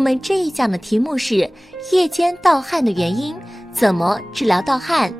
我们这一讲的题目是夜间盗汗的原因，怎么治疗盗汗？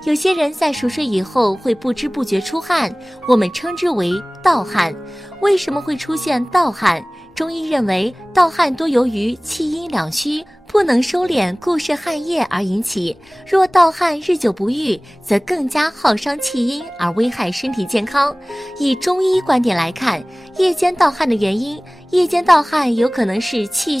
有些人在熟睡以后会不知不觉出汗，我们称之为盗汗。为什么会出现盗汗？中医认为，盗汗多由于气阴两虚。不能收敛固摄汗液而引起，若盗汗日久不愈，则更加耗伤气阴而危害身体健康。以中医观点来看，夜间盗汗的原因，夜间盗汗有可能是气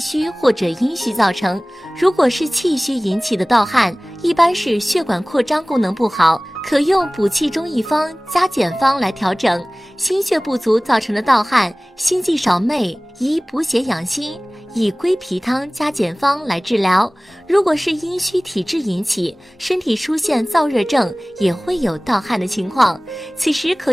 虚或者阴虚造成。如果是气虚引起的盗汗，一般是血管扩张功能不好，可用补气中益方加减方来调整。心血不足造成的盗汗，心悸少寐，宜补血养心。以归脾汤加减方来治疗。如果是阴虚体质引起，身体出现燥热症，也会有盗汗的情况。此时可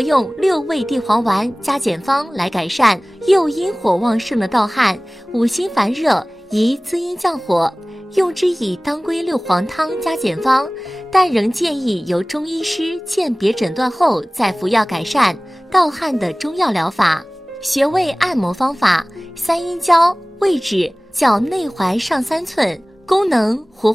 用六味地黄丸加减方来改善。又阴火旺盛的盗汗，五心烦热，宜滋阴降火，用之以当归六黄汤加减方。但仍建议由中医医师鉴别诊断后再服药改善盗汗的中药疗法。穴位按摩方法：三阴交。位置：脚内踝上三寸，功能活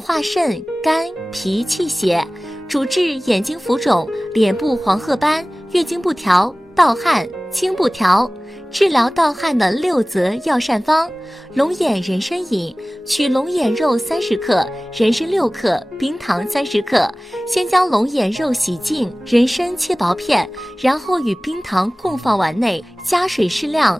化肾、肝、脾、气血，主治眼睛浮肿、脸部黄褐斑、月经不调、盗汗、经不调。治疗盗汗的六则药膳方：龙眼人参饮，取龙眼肉三十克，人参六克，冰糖三十克。先将龙眼肉洗净，人参切薄片，然后与冰糖共放碗内，加水适量，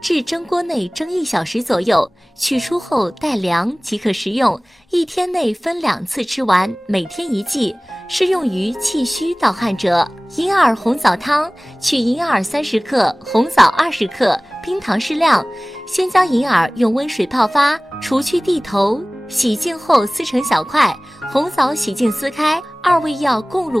至蒸锅内蒸一小时左右。取出后待凉即可食用。一天内分两次吃完，每天一剂，适用于气虚盗汗者。银耳红枣汤，取银耳三十克，红枣二十克，冰糖适量。先将银耳用温水泡发，除去蒂头，洗净后撕成小块。红枣洗净撕开，二味药共入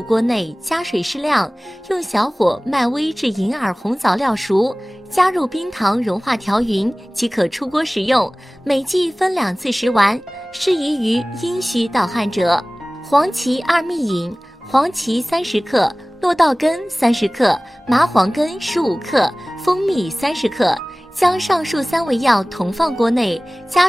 锅内，加水适量，用小火慢煨至银耳红枣料熟，加入冰糖融化调匀即可出锅食用。每剂分两次食完，适宜于阴虚盗汗者。黄芪二蜜饮，黄芪三十克。落稻根三十克，麻黄根十五克，蜂蜜三十克，将上述三味药同放锅内，加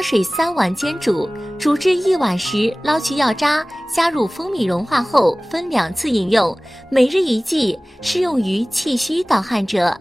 水三碗煎煮，煮至一碗时捞去药渣，加入蜂蜜融化后分两次饮用，每日一剂，适用于气虚盗汗者。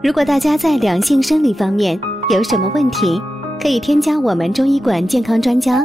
如果大家在两性生理方面有什么问题，可以添加我们中医馆健康专家